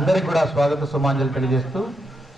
అందరికి కూడా స్వాగత సుమాంజలు తెలియజేస్తూ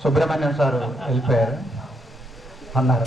సుబ్రహ్మణ్యం సారు వెళ్ళిపోయారు. అన్నారు.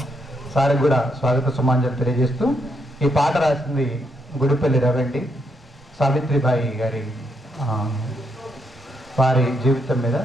సారికి కూడా స్వాగత సుమాంజలు తెలియజేస్తూ ఈ పాట రాసింది గుడిపల్లి రవండి సావిత్రిబాయి గారి వారి జీవితం మీద.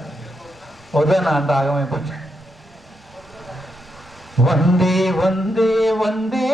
ఉదయన అంత ఆగమైపోతుంది వందే వందే వందే.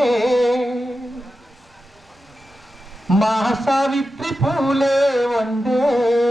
మా సావిత్రి పూలే వందే.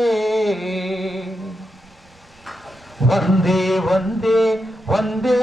వందే వందే వందే.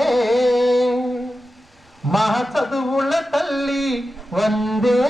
మా చదువుల తల్లి వందే.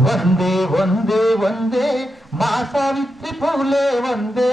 వందే వందే వందే. మా సావిత్రి పూలే వందే.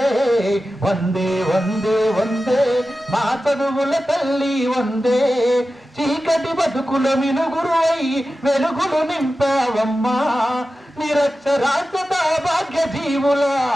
వందే వందే వందే. మా చదువుల తల్లి వందే. చీకటి బతుకుల మినుగురు అయి వెలుగులు నింపావమ్మా. నిరక్షరాస్యత భాగ్య జీవులా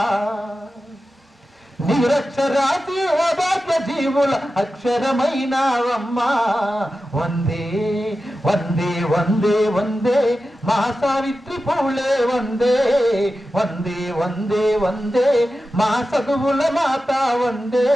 నిరక్షరాతి అభాగ్య జీవుల అక్షరమైనవమ్మా. వందే వందే వందే వందే మా సావిత్రి పూలే వందే. వందే వందే వందే మా సగువుల మాత వందే.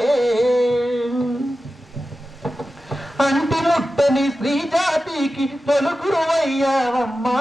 అంటి ముట్టని శ్రీజాతికి తొలుగురువయ్యావమ్మా.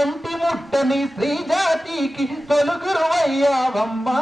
అంటి ముట్టని శ్రీజాతికి తొలుగురువయ్యావమ్మా.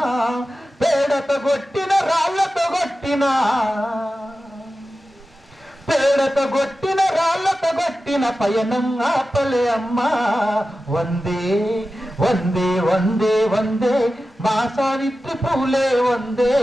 పేడతో కొట్టిన రాళ్ళతో కొట్టిన పేడతో కొట్టిన రాళ్ళతో కొట్టిన పయనం ఆపలే అమ్మా వందే వందే వందే వందే మా సావిత్రి పూలే వందే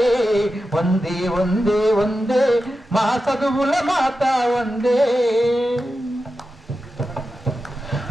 వందే వందే వందే మా చదువుల మాత వందే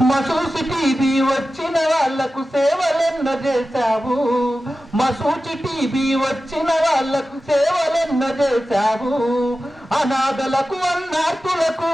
మసూసి టీబీ వచ్చిన వాళ్ళకు సేవలెన్న చేశావు. మసూచి టీబీ వచ్చిన వాళ్ళకు సేవలెన్న చేశావు. అనాథలకు అన్నార్థులకు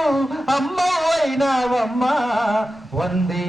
అమ్మ అయినావమ్మా వందే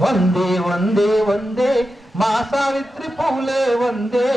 వందే వందే వందే. మా సావిత్రి పూలే వందే.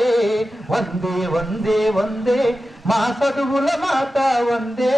వందే వందే వందే. మా చదువుల మాత వందే.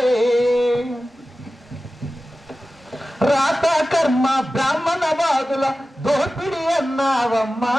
రాత కర్మ బ్రాహ్మణవాదుల దోపిడి అన్నావమ్మా.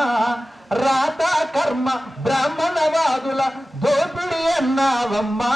రాత కర్మ బ్రాహ్మణవాదుల దోపిడి అన్నావమ్మా.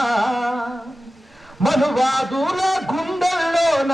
మనువాదుల గుండెల్లోన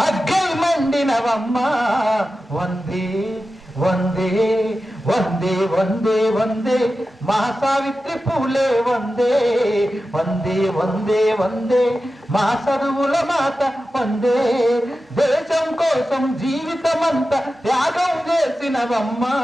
అగ్గై మండినవమ్మా. వందే వందే వందే వందే వందే మహాసావిత్రి పూలే వందే వందే వందే వందే మా చదువుల మాత వందే దేశం కోసం జీవితమంతా త్యాగం చేసినవమ్మా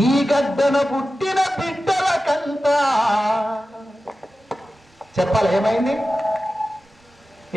ఈ గద్దన పుట్టిన బిడ్డలకంతా చెప్పాలి ఏమైంది?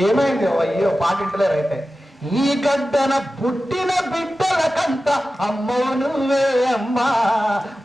ఏమైంది? అయ్యో పాటింటలేరు అయితే ఈ గద్దన పుట్టిన అమ్మో నువ్వే అమ్మా.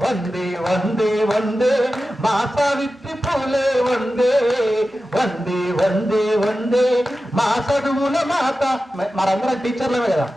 వందే వందే వందే. మా సావిత్రి పూలే వందే. వందే వందే వందే. మా చదువుల మాత. మరందరం టీచర్లమే కదా.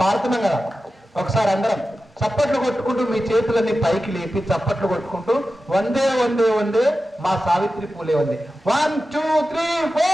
పాడుతున్నాం కదా. ఒకసారి అందరం చప్పట్లు కొట్టుకుంటూ మీ చేతులన్నీ పైకి లేపి చప్పట్లు కొట్టుకుంటూ వందే వందే వందే. మా సావిత్రి పూలే వందే. One two three four.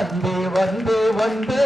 వందే వందే వందే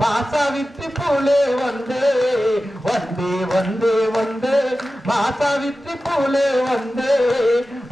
మా సావిత్రి పూలే వందే వందే వందే వందే మా సావిత్రి పూలే వందే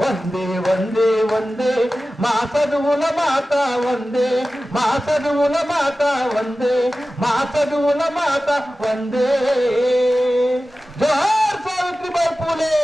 వందే వందే వందే మా చదువుల మాత వందే మా చదువుల మాత వందే మా చదువుల మాత వందే జోహార్ Savitribai Phule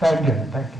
thank you thank you